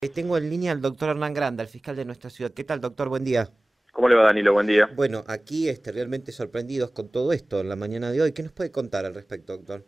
Eh, tengo en línea al doctor Hernán Granda, el fiscal de nuestra ciudad. ¿Qué tal, doctor? Buen día. ¿Cómo le va, Danilo? Buen día. Bueno, aquí este, realmente sorprendidos con todo esto en la mañana de hoy. ¿Qué nos puede contar al respecto, doctor?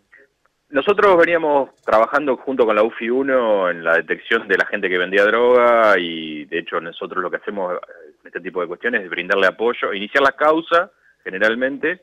Nosotros veníamos trabajando junto con la UFI 1 en la detección de la gente que vendía droga y de hecho nosotros lo que hacemos en este tipo de cuestiones es brindarle apoyo, iniciar la causa generalmente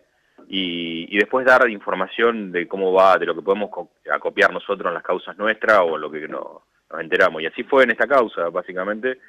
y, y después dar información de cómo va, de lo que podemos acopiar nosotros en las causas nuestras o lo que no nos enteramos. Y así fue en esta causa, básicamente.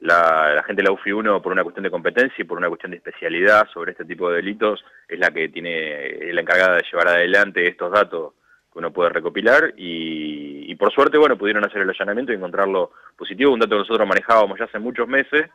La, gente de la UFI 1, por una cuestión de competencia y por una cuestión de especialidad sobre este tipo de delitos, es la que tiene, es la encargada de llevar adelante estos datos que uno puede recopilar y, por suerte, bueno, pudieron hacer el allanamiento y encontrarlo positivo, un dato que nosotros manejábamos ya hace muchos meses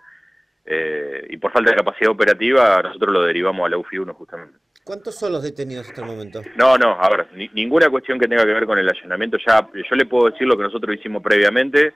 eh, y por falta de capacidad operativa nosotros lo derivamos a la UFI 1 justamente. ¿Cuántos son los detenidos hasta el momento? No, no, a ver, ninguna cuestión que tenga que ver con el allanamiento. Ya, yo le puedo decir lo que nosotros hicimos previamente,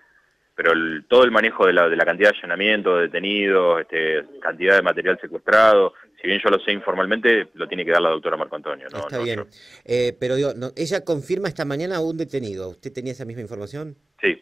pero todo el manejo de la, de la cantidad de allanamiento, de detenidos, este, cantidad de material secuestrado, si bien yo lo sé informalmente, lo tiene que dar la doctora Marco Antonio. ¿no? Está bien. Eh, pero digo, ella confirma esta mañana un detenido. ¿Usted tenía esa misma información? Sí.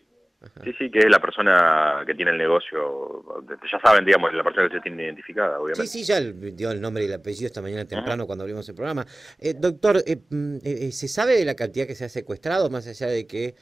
Sí, sí, que es la persona que tiene el negocio, ya saben, digamos, la persona que se tiene identificada, obviamente. Sí, sí, ya dio el nombre y el apellido esta mañana temprano cuando abrimos el programa. Eh, doctor, eh, mm, eh, ¿se sabe de la cantidad que se ha secuestrado, más allá de que,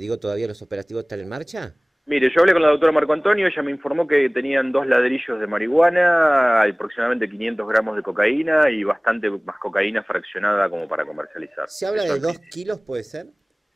digo, todavía los operativos están en marcha? Mire, yo hablé con la doctora Marco Antonio, ella me informó que tenían dos ladrillos de marihuana, aproximadamente 500 gramos de cocaína y bastante más cocaína fraccionada como para comercializar. ¿Se habla de dos kilos, puede ser?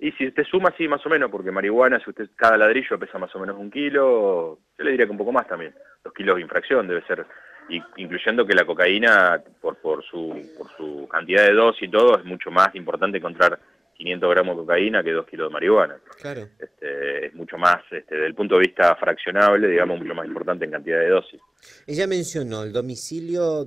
Y si usted suma, sí, más o menos, porque marihuana, si usted cada ladrillo pesa más o menos un kilo, yo le diría que un poco más también. Dos kilos de infracción debe ser, y, incluyendo que la cocaína, por, por, su, por su cantidad de dosis y todo, es mucho más importante encontrar 500 gramos de cocaína que dos kilos de marihuana. Claro. Este, es mucho más, este, desde el punto de vista fraccionable, digamos, mucho más importante en cantidad de dosis. Ella mencionó el domicilio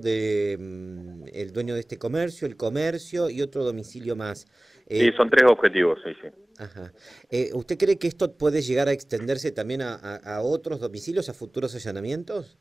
de mm, el dueño de este comercio, el comercio y otro domicilio más. Eh, sí, son tres objetivos, sí, sí. Ajá. Eh, ¿Usted cree que esto puede llegar a extenderse también a, otros domicilios, a futuros allanamientos?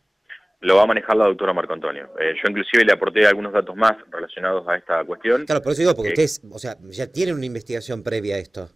Lo va a manejar la doctora Marco Antonio. Eh, yo inclusive le aporté algunos datos más relacionados a esta cuestión. Claro, por eso digo, porque ustedes, o sea, ya tienen una investigación previa a esto.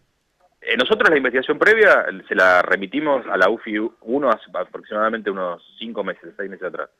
nosotros la investigación previa se la remitimos a la UFI 1 hace aproximadamente unos cinco meses, seis meses atrás.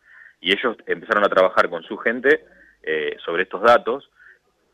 Y ellos empezaron a trabajar con su gente sobre estos datos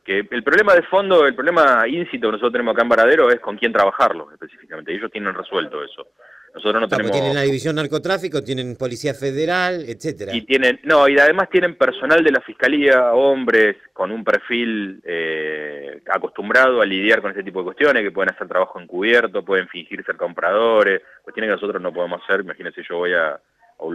que el problema de fondo, el problema íncito que nosotros tenemos acá en Varadero es con quién trabajarlo específicamente. Ellos tienen resuelto eso. Nosotros no tenemos... Tienen la división narcotráfico, tienen policía federal, etcétera. Y tienen, no, y además tienen personal de la fiscalía, hombres con un perfil eh, acostumbrado a lidiar con este tipo de cuestiones, que pueden hacer trabajo encubierto, pueden fingir ser compradores, cuestiones que nosotros no podemos hacer. Imagínense, yo voy a, a un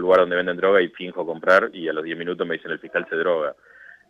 lugar donde venden droga y finjo comprar y a los 10 minutos me dicen el fiscal se droga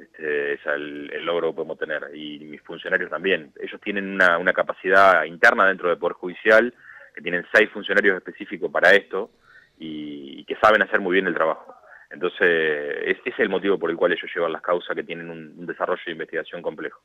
este, es el, logro que podemos tener. Y mis funcionarios también. Ellos tienen una, una capacidad interna dentro del Poder Judicial, que tienen seis funcionarios específicos para esto y, que saben hacer muy bien el trabajo. Entonces, ese es el motivo por el cual ellos llevan las causas que tienen un, desarrollo de investigación complejo.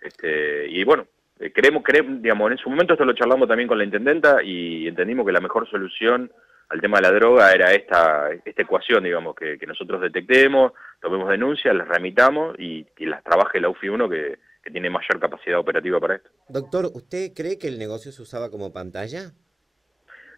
Este, y bueno, eh, queremos, queremos, digamos, en su momento esto lo charlamos también con la intendenta y entendimos que la mejor solución al tema de la droga era esta, esta ecuación, digamos, que, nosotros detectemos, tomemos denuncias, las remitamos y, las trabaje la UFI 1 que, tiene mayor capacidad operativa para esto. Doctor, ¿usted cree que el negocio se usaba como pantalla?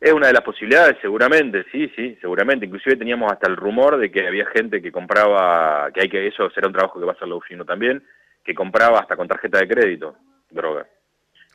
Es una de las posibilidades, seguramente, sí, sí, seguramente. Inclusive teníamos hasta el rumor de que había gente que compraba, que hay que, eso será un trabajo que va a hacer la UFI 1 también, que compraba hasta con tarjeta de crédito droga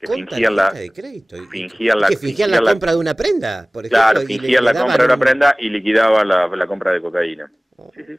que fingían la, de crédito. Fingían la, que fingían, la, compra de una prenda, por ejemplo. Claro, fingían la compra de una prenda y liquidaban la, compra de cocaína. Oh. Sí, sí.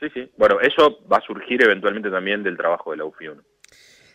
Sí, sí. Bueno, eso va a surgir eventualmente también del trabajo de la UFI 1.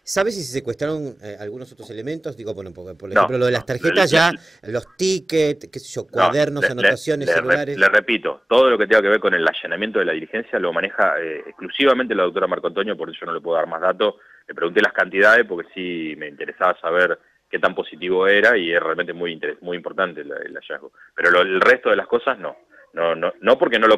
¿Sabes si se secuestraron eh, algunos otros elementos? Digo, bueno, por, por ejemplo, lo de las tarjetas ya, los tickets, qué sé yo, cuadernos, anotaciones, celulares. Le, repito, todo lo que tenga que ver con el allanamiento de la diligencia lo maneja eh, exclusivamente la doctora Marco Antonio, por eso yo no le puedo dar más datos. Le pregunté las cantidades porque sí me interesaba saber qué tan positivo era y es realmente muy, muy importante el, hallazgo. Pero el resto de las cosas no. No, no, no porque no lo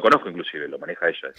conozco inclusive, lo maneja ella.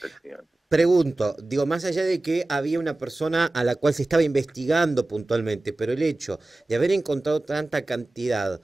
Pregunto, digo, más allá de que había una persona a la cual se estaba investigando puntualmente, pero el hecho de haber encontrado tanta cantidad,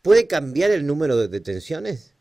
¿puede cambiar el número de detenciones?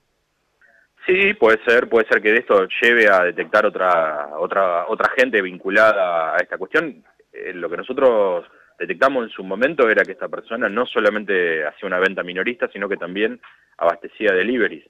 Sí, puede ser, puede ser que de esto lleve a detectar otra, otra, otra gente vinculada a esta cuestión. Eh, lo que nosotros detectamos en su momento era que esta persona no solamente hacía una venta minorista, sino que también abastecía deliveries.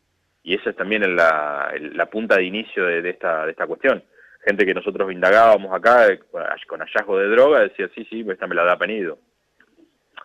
Y esa es también la, punta de inicio de, esta, de esta cuestión. Gente que nosotros indagábamos acá eh, con hallazgo de droga decía, sí, sí, esta me la da penido.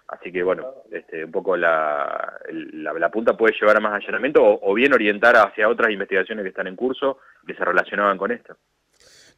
Así que bueno, este, un poco la, la, punta puede llevar a más allanamiento o, o bien orientar hacia otras investigaciones que están en curso que se relacionaban con esto.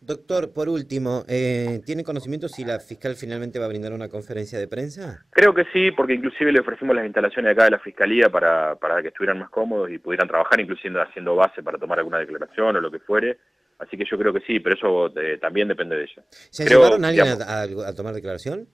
Doctor, por último, eh, ¿tiene conocimiento si la fiscal finalmente va a brindar una conferencia de prensa? Creo que sí, porque inclusive le ofrecimos las instalaciones acá de la fiscalía para, para que estuvieran más cómodos y pudieran trabajar, inclusive haciendo base para tomar alguna declaración o lo que fuere. Así que yo creo que sí, pero eso eh, también depende de ella. ¿Se llevaron a alguien a, tomar declaración?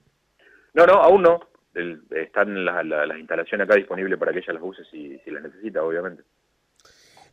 No, no, aún no. están las instalaciones acá disponibles para que ella las use si, si las necesita, obviamente.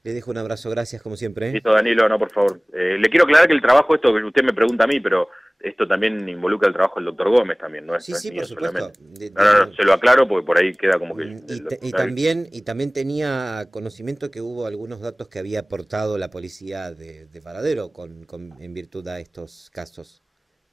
Le dejo un abrazo, gracias como siempre. ¿eh? Listo, Danilo, no, por favor. Eh, le quiero aclarar que el trabajo, esto que usted me pregunta a mí, pero esto también involucra el trabajo del doctor Gómez también, ¿no es, sí, sí, por supuesto. no, no, se lo aclaro porque por ahí queda como que... Mm, y, también, y también tenía conocimiento que hubo algunos datos que había aportado la policía de, de Paradero con, con, en virtud a estos casos.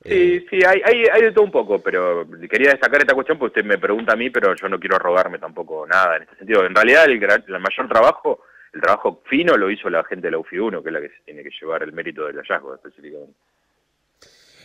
Sí, eh, sí, hay, hay, hay de todo un poco, pero quería destacar esta cuestión porque usted me pregunta a mí, pero yo no quiero robarme tampoco nada en este sentido. En realidad el, el mayor trabajo el trabajo fino lo hizo la gente de la UFI1, que es la que se tiene que llevar el mérito del hallazgo específicamente.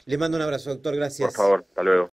Le mando un abrazo, doctor, gracias. Por favor, hasta luego.